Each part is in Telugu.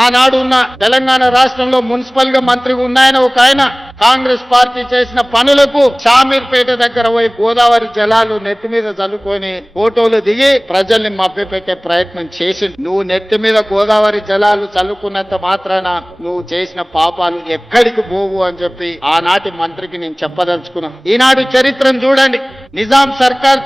ఆనాడు ఉన్న తెలంగాణ రాష్ట్రంలో మున్సిపల్గా మంత్రి ఉన్నాయని ఒక ఆయన కాంగ్రెస్ పార్టీ చేసిన పనులకు షామీర్పేట దగ్గర పోయి గోదావరి జలాలు నెత్తి మీద చల్లుకొని ఫోటోలు దిగి ప్రజల్ని మభ్యపెట్టే ప్రయత్నం చేసి నువ్వు నెత్తి మీద గోదావరి జలాలు చల్లుకున్నంత మాత్రాన నువ్వు చేసిన పాపాలు ఎక్కడికి పోవు అని చెప్పి ఆనాటి మంత్రికి నేను చెప్పదలుచుకున్నా. ఈనాడు చరిత్రను చూడండి. నిజాం సర్కార్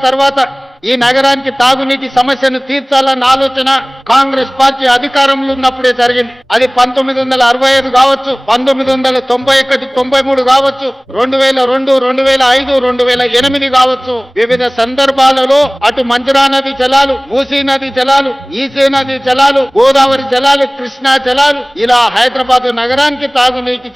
తర్వాత ఈ నగరానికి తాగునీటి సమస్యను తీర్చాలన్న ఆలోచన కాంగ్రెస్ పార్టీ అధికారంలో ఉన్నప్పుడే జరిగింది. అది పంతొమ్మిది వందల అరవై ఐదు కావచ్చు పంతొమ్మిది వందల తొంభై ఒకటి తొంభై మూడు కావచ్చు రెండు వేల రెండు రెండు వేల ఐదు రెండు వేల ఎనిమిది కావచ్చు. వివిధ సందర్భాలలో అటు మంజురా నది జలాలు మూసీ నది జలాలు ఈసీ నది జలాలు గోదావరి జలాలు కృష్ణా జలాలు ఇలా హైదరాబాద్ నగరానికి తాగునీటి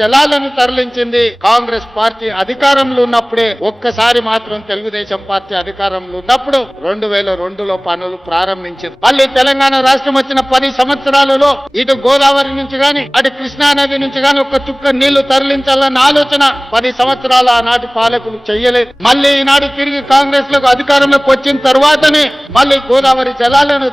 జలాలను తరలించింది కాంగ్రెస్ పార్టీ అధికారంలో ఉన్నప్పుడే. ఒక్కసారి మాత్రం తెలుగుదేశం పార్టీ అధికారంలో ఉన్నప్పుడు రెండు వేల రెండులో పనులు ప్రారంభించింది. మళ్ళీ తెలంగాణ రాష్ట్రం వచ్చిన పది సంవత్సరాలలో ఇటు గోదావరి నుంచి గాని అటు కృష్ణా నది నుంచి గాని ఒక చుక్క నీళ్ళు తరలించాలన్న ఆలోచన పది సంవత్సరాలు ఆనాటి పాలకులు చేయలేదు. మళ్ళీ ఈనాడు తిరిగి కాంగ్రెస్లకు అధికారంలోకి వచ్చిన తర్వాతనే మళ్ళీ గోదావరి జలాలను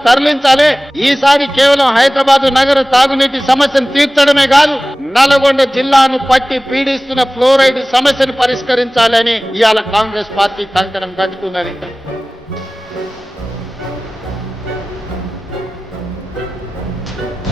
తరలించాలి. ఈసారి కేవలం హైదరాబాద్ నగర తాగునీటి సమస్యను తీర్చడమే కాదు నల్గొండ జిల్లాను పట్టి పీడిస్తున్న ఫ్లోరైడ్ సమస్యను పరిష్కరించాలని ఇవాళ కాంగ్రెస్ పార్టీ కంకణం కట్టుకున్నది